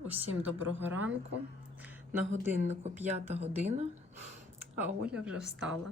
Усім доброго ранку. На годиннику п'ята година, а Оля вже встала.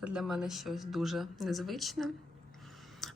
Це для мене щось дуже незвичне.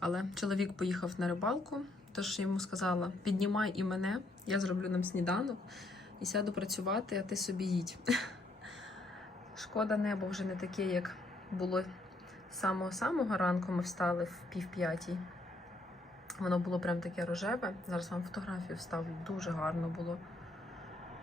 Але чоловік поїхав на рибалку, тож йому сказала: піднімай і мене, я зроблю нам сніданок і сяду працювати, а ти собі їдь. Шкода, небо вже не таке, як було з самого-самого ранку. Ми встали в пів п'ятій. Воно було прям таке рожеве. Зараз вам фотографію вставлю. Дуже гарно було.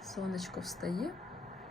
Сонечко встає.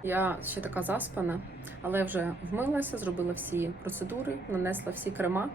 Я ще така заспана, але вже вмилася, зробила всі процедури, нанесла всі крема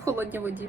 в холодній воді.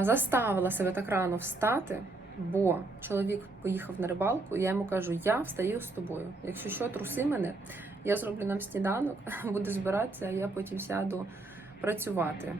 Заставила себе так рано встати, бо чоловік поїхав на рибалку, і я йому кажу: я встаю з тобою. Якщо що, труси мене, я зроблю нам сніданок, буду збиратися, а я потім сяду працювати.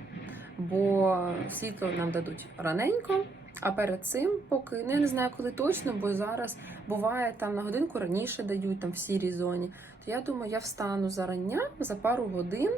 Бо світло нам дадуть раненько. А перед цим, поки ну, я не знаю, коли точно, бо зараз буває там на годинку раніше дають там в сірій зоні. То я думаю, я встану зарання за пару годин,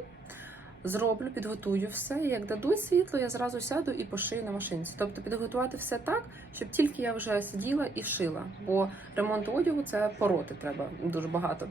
зроблю, підготую все. І як дадуть світло, я зразу сяду і пошию на машинці. Тобто підготувати все так, щоб тільки я вже сиділа і шила. Бо ремонт одягу це пороти треба дуже багато.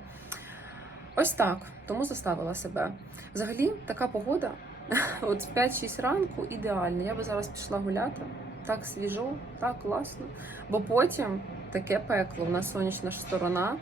Ось так, тому заставила себе. Взагалі, така погода, от в 5-6 ранку ідеальна. Я би зараз пішла гуляти. Так свіжо, так класно. Бо потім таке пекло. У нас сонячна сторона.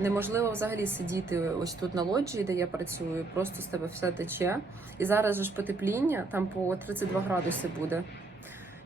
Неможливо взагалі сидіти ось тут на лоджії, де я працюю. Просто з тебе все тече. І зараз ж потепління, там по 32 градуси буде.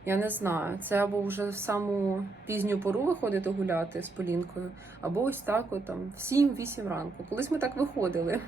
Я не знаю. Це або вже в саму пізню пору виходити гуляти з Полінкою, або ось так, от, там, в 7-8 ранку. Колись ми так виходили,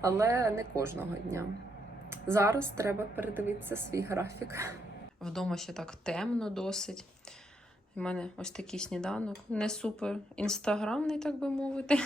але не кожного дня. Зараз треба передивитися свій графік. Вдома ще так темно досить. У мене ось такий сніданок. Не супер інстаграмний, так би мовити.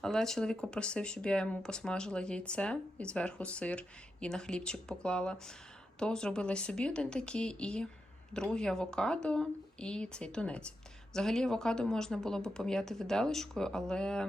Але чоловік попросив, щоб я йому посмажила яйце і зверху сир і на хлібчик поклала. То зробила собі один такий, і другий авокадо, і цей тунець. Взагалі, авокадо можна було би пом'яти виделочкою, але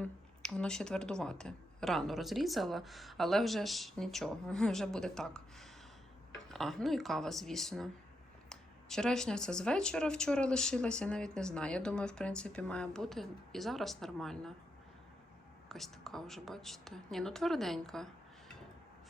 воно ще твердувате. Рано розрізала, але вже ж нічого, вже буде так. А, ну і кава, звісно. Черешня це з вечора вчора лишилася, навіть не знаю. Я думаю, в принципі, має бути і зараз нормальна. Якась така вже, бачите? Ні, ну тверденька.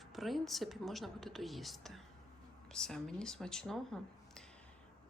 В принципі, можна буде доїсти. Все, мені смачного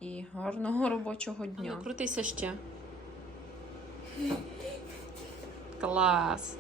і гарного робочого дня. Ну, крутися ще. Клас!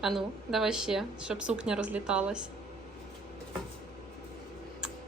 А ну, давай ще, щоб сукня розліталась.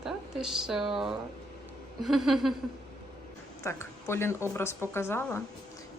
Та ти що? Так, Полін образ показала.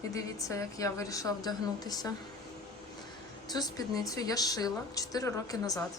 І дивіться, як я вирішила вдягнутися. Цю спідницю я шила 4 роки назад,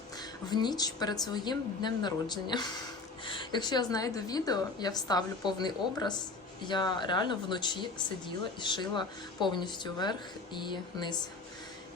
в ніч перед своїм днем народження. Якщо я знайду відео, я вставлю повний образ. Я реально вночі сиділа і шила повністю верх і низ.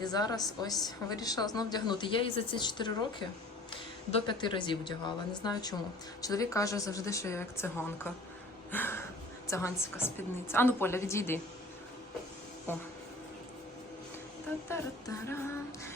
І зараз ось вирішила знов вдягнути. Я її за ці 4 роки до 5 разів вдягала. Не знаю чому. Чоловік каже завжди, що я як циганка. Циганська спідниця. Ану, Поля, відійди. О.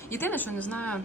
Єдине, що не знаю,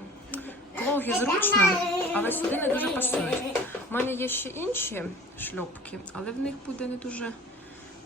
клоуги зручно, але сюди не дуже пасують. У мене є ще інші шльопки, але в них буде не дуже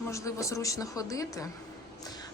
можливо зручно ходити.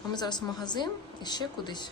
А ми зараз в магазин і ще кудись.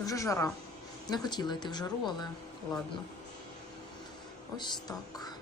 Вже жара. Не хотіла йти в жару, але ладно. Ось так.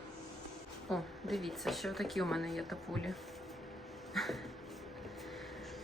О, дивіться, ще такі у мене є тапулі.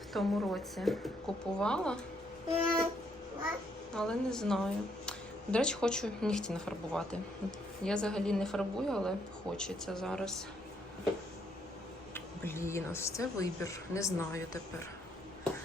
В тому році купувала, але не знаю. До речі, хочу нігті нафарбувати. Я взагалі не фарбую, але хочеться зараз. Блін, ось це вибір. Не знаю тепер.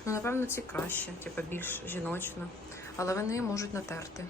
Ну, напевно, ці краще, типу більш жіночно. Але вони можуть натерти.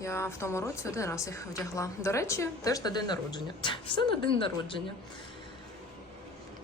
Я в тому році один раз їх вдягла. До речі, теж на день народження. Все на день народження.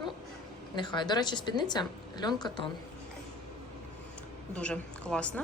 Ну, нехай. До речі, спідниця Льон Катон. Дуже класна.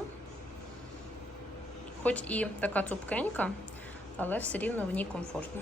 Хоч і така цупкенька, але все рівно в ній комфортно.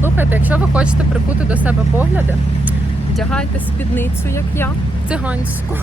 Слухайте, якщо ви хочете прикути до себе погляди, вдягайте спідницю, як я, циганську,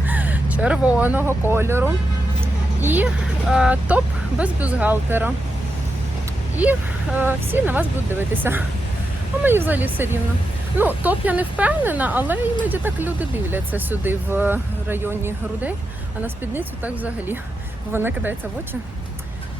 червоного кольору. І е, топ без бюстгальтера. І е, всі на вас будуть дивитися. А мені взагалі все рівно. Ну, топ я не впевнена, але іноді так люди дивляться сюди в районі грудей, а на спідницю так взагалі. Вона кидається в очі.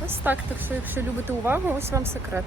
Ось так. Так що, якщо любите увагу, ось вам секрет.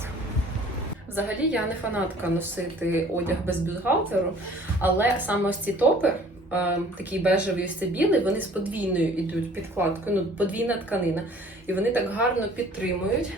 Взагалі я не фанатка носити одяг без бюстгальтеру, але саме ось ці топи, е, такий бежевий ось це вони з подвійною йдуть підкладкою, ну подвійна тканина. І вони так гарно підтримують,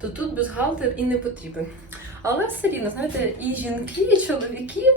то тут бюстгальтер і не потрібен. Але все рівно, знаєте, і жінки, і чоловіки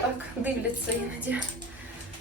так дивляться іноді.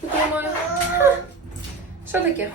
Думаю, що таке?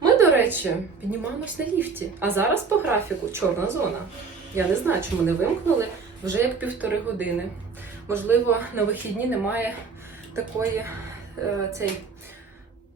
Ми, до речі, піднімаємось на ліфті. А зараз по графіку чорна зона. Я не знаю, чому не вимкнули вже як півтори години. Можливо, на вихідні немає такої е, цей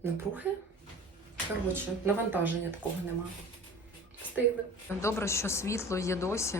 напруги. Коротше, навантаження такого немає. Встигли. Добре, що світло є досі,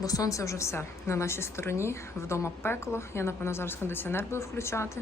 бо сонце вже все на нашій стороні. Вдома пекло. Я, напевно, зараз кондиціонер буду включати,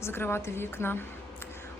закривати вікна.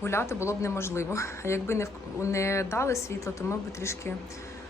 Гуляти було б неможливо. А якби не, не дали світло, то ми б трішки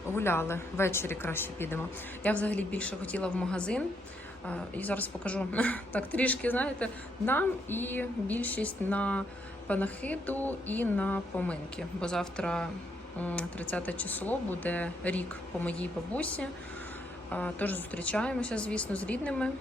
гуляли. Ввечері краще підемо. Я взагалі більше хотіла в магазин. е, І зараз покажу так трішки, знаєте, нам і більшість на панахиду і на поминки. Бо завтра 30 число буде рік по моїй бабусі. А, Тож зустрічаємося, звісно, з рідними.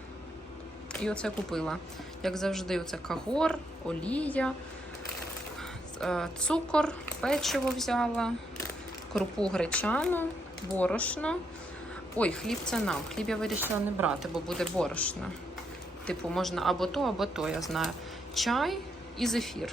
І оце купила. Як завжди, оце кагор, олія, е, цукор, печиво взяла, крупу гречану, борошно. Ой, хліб це нам. Хліб я вирішила не брати, бо буде борошно. Типу, можна або то, або то, я знаю. Чай і зефір.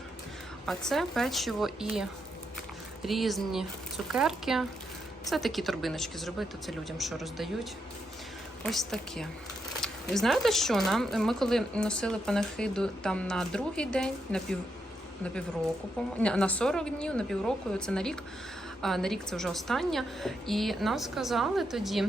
А це печиво і різні цукерки. Це такі торбиночки зробити, це людям, що роздають. Ось таке. І знаєте що? Нам, ми коли носили панахиду там на другий день, на пів, на півроку, на 40 днів, на півроку, це на рік. А на рік це вже остання. І нам сказали тоді,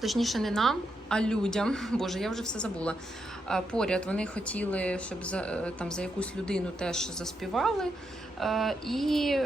точніше, не нам, а людям. Боже, я вже все забула. Поряд вони хотіли, щоб за е, там за якусь людину теж заспівали. І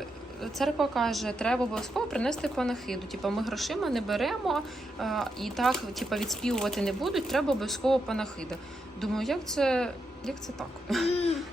церква каже, треба обов'язково принести панахиду. Типа ми грошима не беремо е, і так, типа, відспівувати не будуть, треба обов'язково панахида. Думаю, як це, як це так?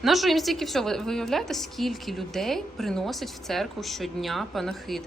На що їм стільки всього? Ви виявляєте, скільки людей приносить в церкву щодня панахид?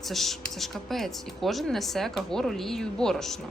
Це ж це ж капець, і кожен несе кагор, олію і борошно.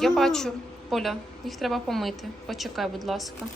Я бачу, Поля, їх треба помити. Почекай, будь ласка.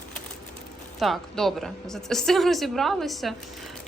Так, добре. З цим розібралися.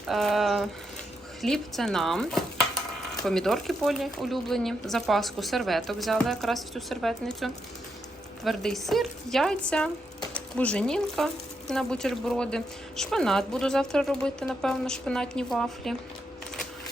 Е, хліб це нам. Помідорки полі улюблені. Запаску серветок взяла якраз в цю серветницю. Твердий сир, яйця, буженінка на бутерброди. Шпинат буду завтра робити, напевно, шпинатні вафлі.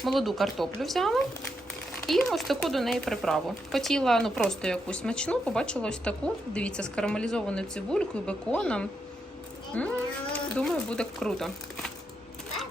Молоду картоплю взяла. І ось таку до неї приправу. Хотіла ну просто якусь смачну, побачила ось таку. Дивіться, з карамелізованою цибулькою, беконом. М, Думаю, буде круто.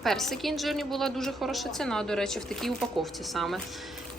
Персики інжирні була дуже хороша ціна, до речі, в такій упаковці саме.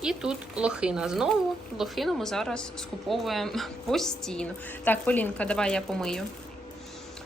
І тут лохина. Знову лохину ми зараз скуповуємо постійно. Так, Полінка, давай я помию.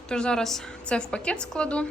Тож зараз це в пакет складу.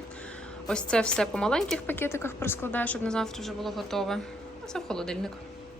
Ось це все по маленьких пакетиках проскладаю, щоб на завтра вже було готове. А це в холодильник.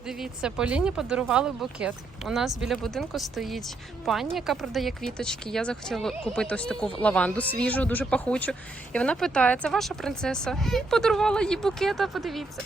Дивіться, Поліні подарували букет. У нас біля будинку стоїть пані, яка продає квіточки. Я захотіла купити ось таку лаванду свіжу, дуже пахучу. І вона питає: це ваша принцеса? І подарувала їй букета. Подивіться.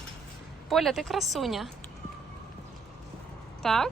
Поля, ти красуня. Так?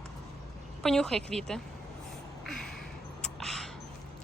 Понюхай квіти.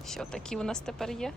Що такі у нас тепер є?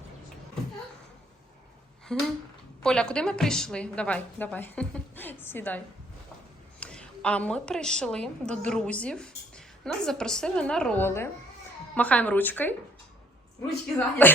Поля, куди ми прийшли? Давай, давай. Сідай. А ми прийшли до друзів. Нас запросили на роли. Махаємо ручкою. Ручки зайняті.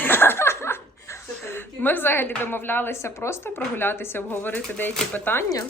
Ми взагалі домовлялися просто прогулятися, обговорити деякі питання.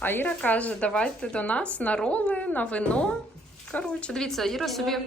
А Іра каже: давайте до нас на роли, на вино. Коротше, дивіться, Іра собі.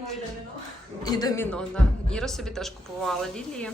І доміно, да. Іра собі теж купувала лілії,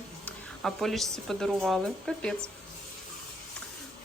а полішці подарували. Капець.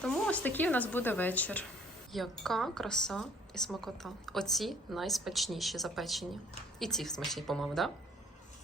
Тому ось такий у нас буде вечір. Яка краса і смакота. Оці найсмачніші запечені. І ці смачні, по-моєму, так? Да?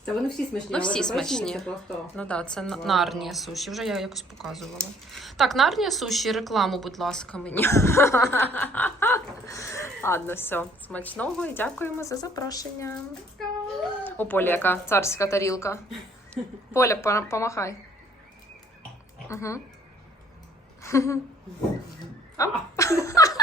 Це вони всі смачні, Ну, але всі смачні. Це просто... Ну так, да, це Вау. нарнія суші. Вже я якось показувала. Так, нарнія суші, рекламу, будь ласка, мені. Ладно, все. Смачного і дякуємо за запрошення. У Полі яка царська тарілка. Поля, помахай. Угу.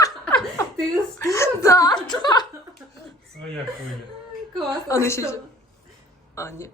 Ти встигла? Так. Своя хвиля. Класно. А не ще ще. А, ні.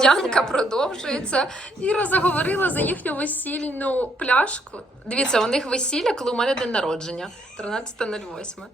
П'янка продовжується. Іра заговорила за їхню весільну пляшку. Дивіться, у них весілля, коли у мене день народження 13.08.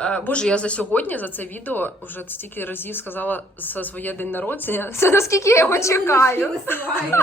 Е, Боже, я за сьогодні, за це відео, вже стільки разів сказала за своє день народження. Це наскільки я його чекаю.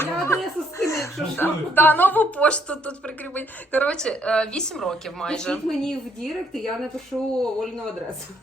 Я адресу скину, якщо що. Ну, Да, нову пошту тут прикріпить. Коротше, 8 років майже. Пишіть мені в Дірект, і я напишу Оліну адресу.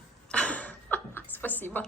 Спасибо.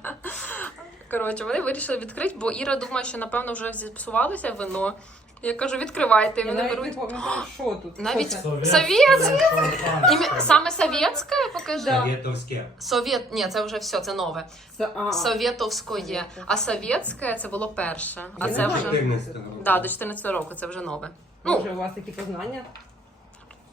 Коротше, вони вирішили відкрити, бо Іра думає, що напевно вже зіпсувалося вино. Я кажу, відкривайте, і Я вони не беруть. пам'ятаю, що тут. Навіть? Совєтське? Ім'я- Саме совєтське, покажи. Совєтовське. Совєт, ні, це вже все, це нове. А, Совєтовське. А совєтське це було перше. А Я це не вже знаю. 14 да, до 14 року, це вже нове. Ну, Може, у вас такі познання?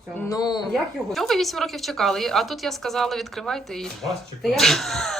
В цьому? Ну. Як його? чого ви вісім років чекали? А тут я сказала, відкривайте і. Вас Та я,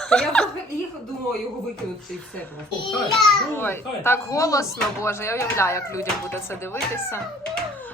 та я взагалі думаю його викинути і все просто. Хай, ну, Ой, хай. так голосно, боже, я уявляю, як людям буде це дивитися.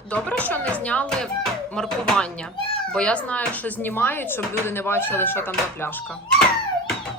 Добре, що не зняли маркування, бо я знаю, що знімають, щоб люди не бачили, що там за пляшка.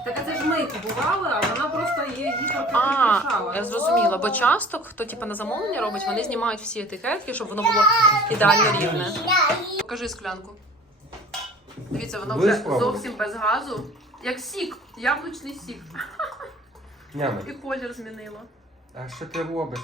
Так а це ж ми купували, а вона просто її трохи А, прикрашала. я зрозуміла, бо часто хто типу, на замовлення робить, вони знімають всі етикетки, щоб воно було ідеально рівне. Покажи склянку. Дивіться, воно вже зовсім без газу. Як сік, яблучний сік. І колір змінило. а що ти робиш?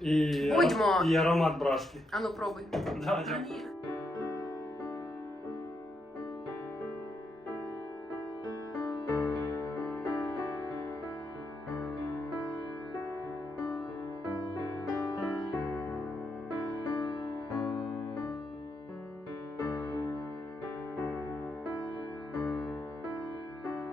І, Будьмо. і аромат брашки. Ану, пробуй. Да, дякую.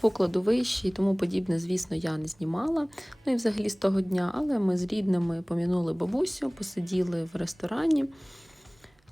Церкву, кладовище і тому подібне, звісно, я не знімала. Ну і взагалі з того дня, але ми з рідними помінули бабусю, посиділи в ресторані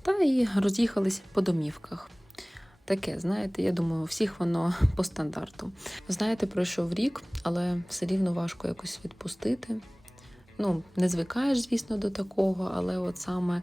та і роз'їхались по домівках. Таке, знаєте, я думаю, всіх воно по стандарту. Знаєте, пройшов рік, але все рівно важко якось відпустити. Ну, не звикаєш, звісно, до такого, але от саме,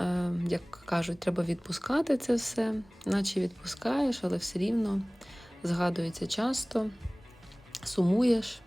е, як кажуть, треба відпускати це все, наче відпускаєш, але все рівно згадується часто, сумуєш,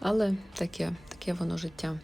але таке, таке воно життя.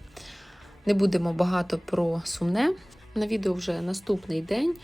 Не будемо багато про сумне. На відео вже наступний день.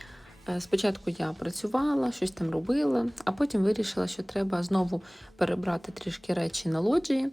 Е, Спочатку я працювала, щось там робила, а потім вирішила, що треба знову перебрати трішки речі на лоджії.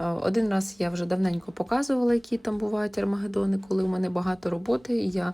Е, Один раз я вже давненько показувала, які там бувають армагедони, коли у мене багато роботи, і я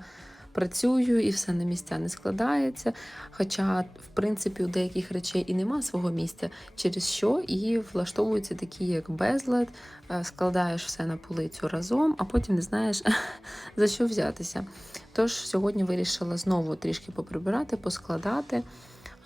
працюю, і все на місця не складається. Хоча, в принципі, у деяких речей і нема свого місця, через що і влаштовуються такі, як безлад, е, складаєш все на полицю разом, а потім не знаєш за що взятися. Тож сьогодні вирішила знову трішки поприбирати, поскладати.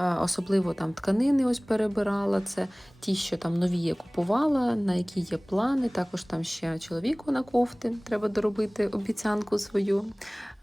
Е, Особливо там тканини ось перебирала. Це ті, що там нові я купувала, на які є плани. Також там ще чоловіку на кофти. Треба доробити обіцянку свою.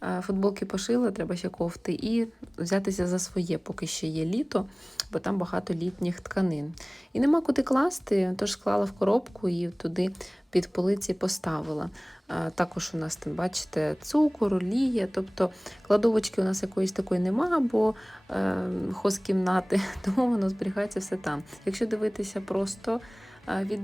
Е, Футболки пошила, треба ще кофти, і взятися за своє, поки ще є літо, бо там багато літніх тканин. І нема куди класти, тож склала в коробку і туди під полиці поставила. Е, Також у нас там, бачите, цукор, олія, тобто кладовочки у нас якоїсь такої нема, бо е, хозкімнати, тому воно зберігається все там. Якщо дивитися просто е, від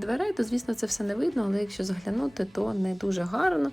дверей, то звісно це все не видно, але якщо заглянути, то не дуже гарно.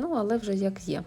Ну, але вже як є.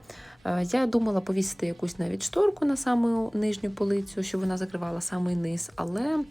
Е, Я думала повісити якусь навіть шторку на саму нижню полицю, щоб вона закривала самий низ, але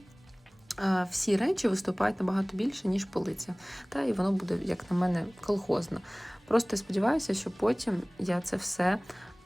е, всі речі виступають набагато більше, ніж полиця. Та і воно буде, як на мене, колхозно. Просто сподіваюся, що потім я це все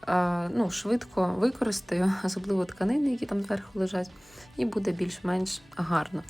е, ну, швидко використаю, особливо тканини, які там зверху лежать, і буде більш-менш гарно.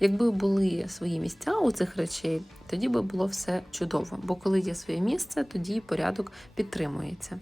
Якби були свої місця у цих речей, тоді би було все чудово. Бо коли є своє місце, тоді порядок підтримується.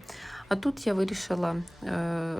А тут я вирішила е,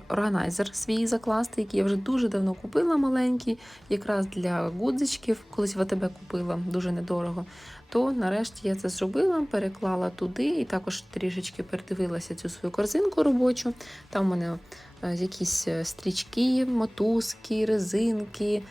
органайзер свій закласти, який я вже дуже давно купила маленький, якраз для гудзичків, колись в АТБ купила дуже недорого. То нарешті я це зробила, переклала туди і також трішечки передивилася цю свою корзинку робочу. Там у мене е, якісь е, стрічки, мотузки, резинки.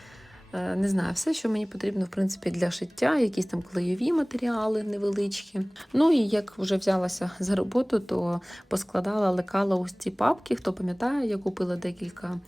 Е, Не знаю, все, що мені потрібно, в принципі, для шиття, якісь там клейові матеріали невеличкі. Ну і як вже взялася за роботу, то поскладала, лекала ось ці папки. Хто пам'ятає, я купила декілька.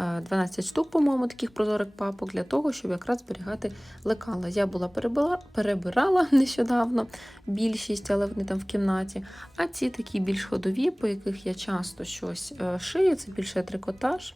е, 12 штук, по-моєму, таких прозорих папок для того, щоб якраз зберігати лекала. Я була перебила, перебирала нещодавно більшість, але вони там в кімнаті. А ці такі більш ходові, по яких я часто щось е, шию, це більше трикотаж.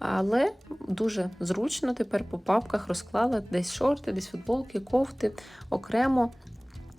Але дуже зручно тепер по папках розклала десь шорти, десь футболки, кофти окремо.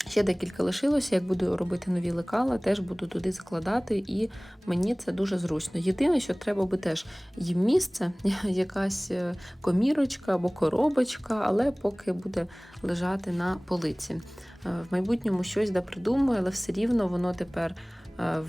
Ще декілька лишилося. Як буду робити нові лекала, теж буду туди закладати, і мені це дуже зручно. Єдине, що треба би теж їм місце, якась е, комірочка або коробочка, але поки буде лежати на полиці. Е, В майбутньому щось да придумаю, але все рівно воно тепер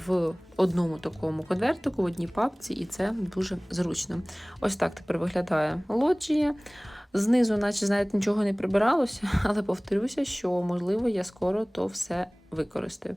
в одному такому конвертику, в одній папці, і це дуже зручно. Ось так тепер виглядає лоджія. Знизу, наче знаєте, нічого не прибиралося, але повторюся, що можливо я скоро то все використаю.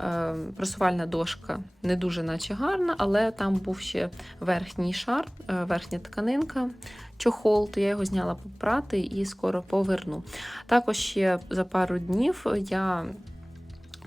Е, Просувальна дошка не дуже наче гарна, але там був ще верхній шар, е, верхня тканинка, чохол, то я його зняла попрати і скоро поверну. Також ще за пару днів я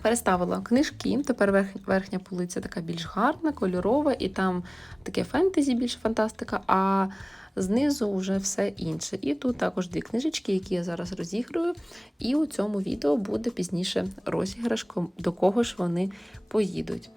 переставила книжки. Тепер верхня полиця така більш гарна, кольорова, і там таке фентезі, більше фантастика. А знизу вже все інше. І тут також дві книжечки, які я зараз розіграю. І у цьому відео буде пізніше розіграш, до кого ж вони поїдуть.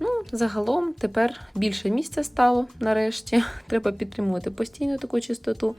Ну, загалом тепер більше місця стало нарешті. Треба підтримувати постійно таку чистоту.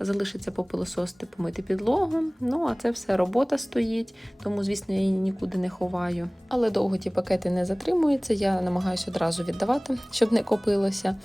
Залишиться попилососити, помити підлогу. Ну, а це все робота стоїть, тому, звісно, я її нікуди не ховаю. Але довго ті пакети не затримуються. Я намагаюся одразу віддавати, щоб не копилося.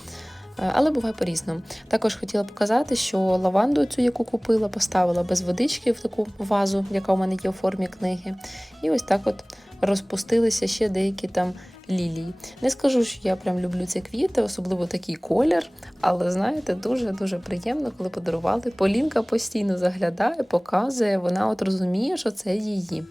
Е, Але буває по-різному. Також хотіла показати, що лаванду цю, яку купила, поставила без водички в таку вазу, яка у мене є у формі книги. І ось так от розпустилися ще деякі там лілії. Не скажу, що я прям люблю ці квіти, особливо такий колір, але знаєте, дуже-дуже приємно, коли подарували. Полінка постійно заглядає, показує, вона от розуміє, що це її.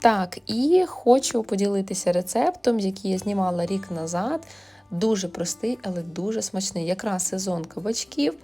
Так, і хочу поділитися рецептом, який я знімала рік назад. Дуже простий, але дуже смачний. Якраз сезон кабачків.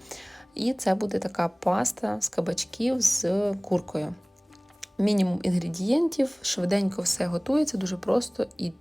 І це буде така паста з кабачків з куркою. Мінімум інгредієнтів, швиденько все готується, дуже просто і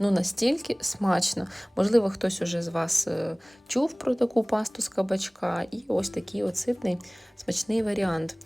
ну, настільки смачно. Можливо, хтось уже з вас е, чув про таку пасту з кабачка, і ось такий от ситний смачний варіант.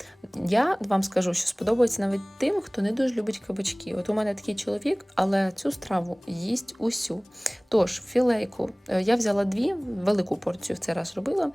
Я вам скажу, що сподобається навіть тим, хто не дуже любить кабачки. От у мене такий чоловік, але цю страву їсть усю. Тож, філейку е, я взяла дві, велику порцію в цей раз робила.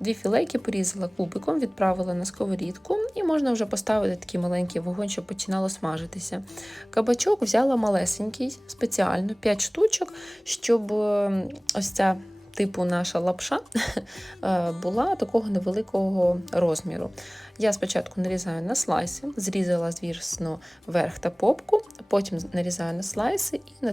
Дві філейки порізала кубиком, відправила на сковорідку, і можна вже поставити такий маленький вогонь, щоб починало смажитися. Кабачок взяла малесенький, спеціально 5 штучок, щоб е, ось ця типу наша лапша е, була такого невеликого розміру. Я спочатку нарізаю на слайси, зрізала, звісно, верх та попку, потім нарізаю на слайси і на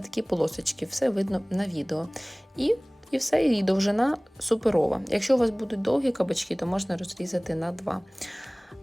такі полосочки. Все видно на відео. І і все, і довжина суперова. Якщо у вас будуть довгі кабачки, то можна розрізати на два.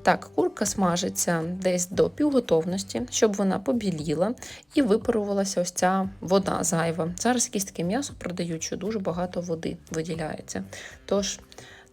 Так, курка смажиться десь до півготовності, щоб вона побіліла і випарувалася ось ця вода зайва. Зараз якесь таке м'ясо продають, що дуже багато води виділяється. Тож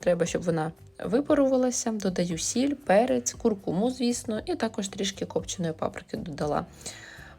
треба, щоб вона випарувалася, додаю сіль, перець, куркуму, звісно, і також трішки копченої паприки додала.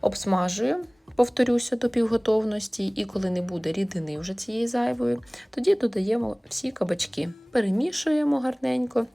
Обсмажую, повторюся, до півготовності, і коли не буде рідини вже цієї зайвої, тоді додаємо всі кабачки, перемішуємо гарненько.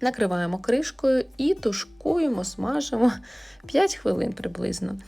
Накриваємо кришкою і тушкуємо, смажимо 5 хвилин приблизно.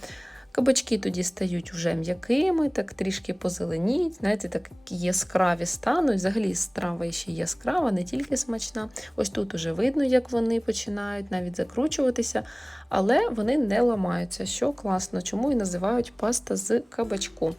Кабачки тоді стають вже м'якими, так трішки позеленіють, знаєте, так яскраві стануть. Взагалі страва ще яскрава, не тільки смачна. Ось тут уже видно, як вони починають навіть закручуватися, але вони не ламаються, що класно, чому і називають паста з кабачку.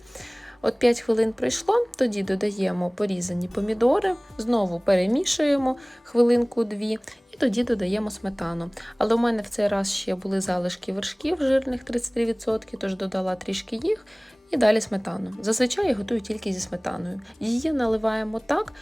От 5 хвилин пройшло, тоді додаємо порізані помідори, знову перемішуємо хвилинку-дві, і тоді додаємо сметану. Але у мене в цей раз ще були залишки вершків жирних 33%, тож додала трішки їх. І далі сметану. Зазвичай я готую тільки зі сметаною. Її наливаємо так,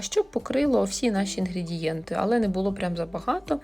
щоб покрило всі наші інгредієнти, але не було прям забагато.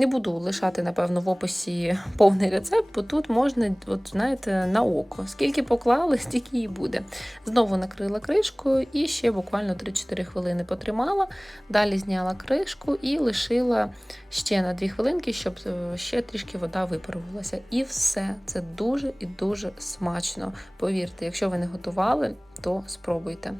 Не буду лишати, напевно, в описі повний рецепт, бо тут можна, от знаєте, на око. Скільки поклали, стільки і буде. Знову накрила кришкою і ще буквально 3-4 хвилини потримала. Далі зняла кришку і лишила ще на 2 хвилинки, щоб е, ще трішки вода випарувалася. І все. Це дуже і дуже смачно. Повірте, якщо ви не готували, то спробуйте.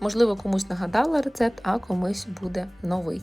Можливо, комусь нагадала рецепт, а комусь буде новий.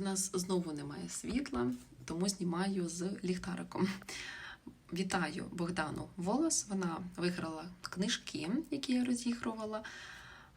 В нас знову немає світла, тому знімаю з ліхтариком. Вітаю Богдану Волос. Вона виграла книжки, які я розігрувала.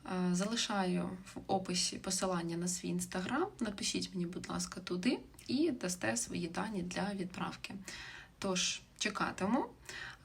Е, Залишаю в описі посилання на свій інстаграм. Напишіть мені, будь ласка, туди і дасте свої дані для відправки. Тож, чекатиму.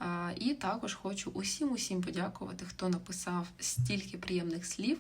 Е, І також хочу усім усім подякувати, хто написав стільки приємних слів.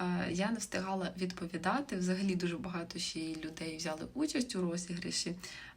Е, Я не встигала відповідати. Взагалі дуже багато ще людей взяли участь у розіграші.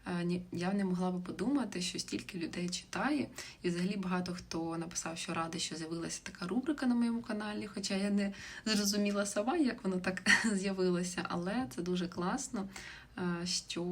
Е, Я не могла би подумати, що стільки людей читає, і взагалі багато хто написав, що радий, що з'явилася така рубрика на моєму каналі, хоча я не зрозуміла сама, як воно так з'явилося, але це дуже класно, е, що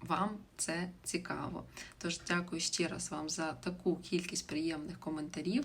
вам це цікаво. Тож дякую ще раз вам за таку кількість приємних коментарів.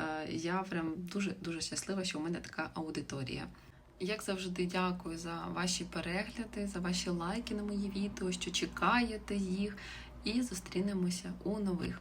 Е, Я прям дуже дуже щаслива, що у мене така аудиторія. Як завжди, дякую за ваші перегляди, за ваші лайки на мої відео, що чекаєте їх, і зустрінемося у нових.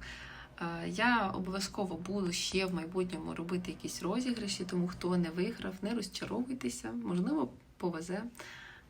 Е, Я обов'язково буду ще в майбутньому робити якісь розіграші, тому хто не виграв, не розчаровуйтеся, можливо, повезе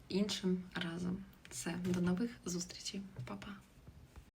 іншим разом. Все, до нових зустрічей.